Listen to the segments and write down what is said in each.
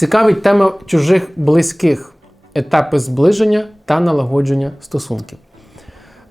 Цікавить тема чужих близьких, етапи зближення та налагодження стосунків.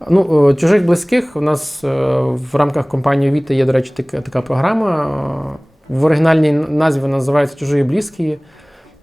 Ну, е, чужих близьких у нас е, в рамках компанії Віта є, до речі, така, програма. В оригінальній назві вона називається Чужі близькі.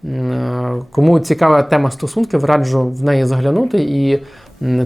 Е, Кому цікава тема стосунків, раджу в неї заглянути. І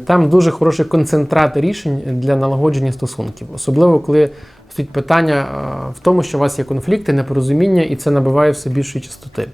там дуже хороший концентрат рішень для налагодження стосунків. Особливо, коли стоїть питання в тому, що у вас є конфлікти, непорозуміння, і це набиває все більшої частоти.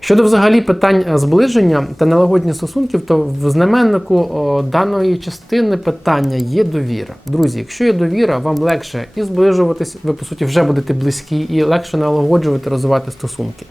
Щодо взагалі питань е, зближення та налагодження стосунків, то в знаменнику даної частини питання є довіра. Друзі, якщо є довіра, вам легше і зближуватись, ви по суті вже будете близькі, і легше налагоджувати, розвивати стосунки.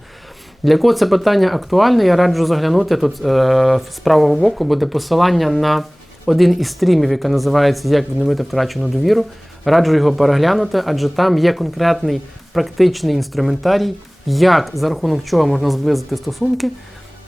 Для кого це питання актуальне, я раджу заглянути тут е, з правого боку буде посилання на один із стрімів, який називається Як відновити втрачену довіру. Раджу його переглянути, адже там є конкретний практичний інструментарій, як за рахунок чого можна зблизити стосунки,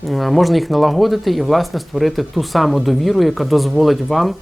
е, можна їх налагодити і, власне, створити ту саму довіру, яка дозволить вам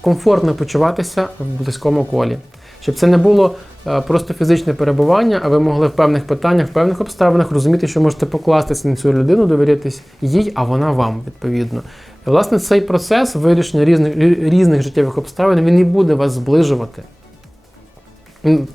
комфортно почуватися в близькому колі. Щоб це не було е, просто фізичне перебування, а ви могли в певних питаннях, в певних обставинах розуміти, що можете покластися на цю людину, довірятись їй, а вона вам відповідно. І, власне, цей процес вирішення різних, різних життєвих обставин він і буде вас зближувати.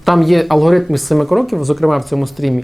Там є алгоритм з семи кроків, зокрема в цьому стрімі.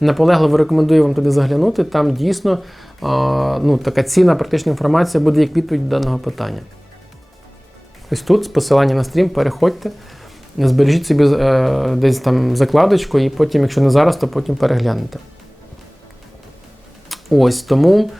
Наполегливо рекомендую вам туди заглянути. Там дійсно ну, така цінна практична інформація буде як відповідь до даного питання. Ось тут, з посилання на стрім, переходьте, збережіть собі е, десь там закладочку, і потім, якщо не зараз, то потім переглянете. Ось тому,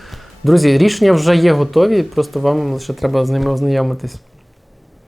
друзі, рішення вже є готові, просто вам лише треба з ними ознайомитись.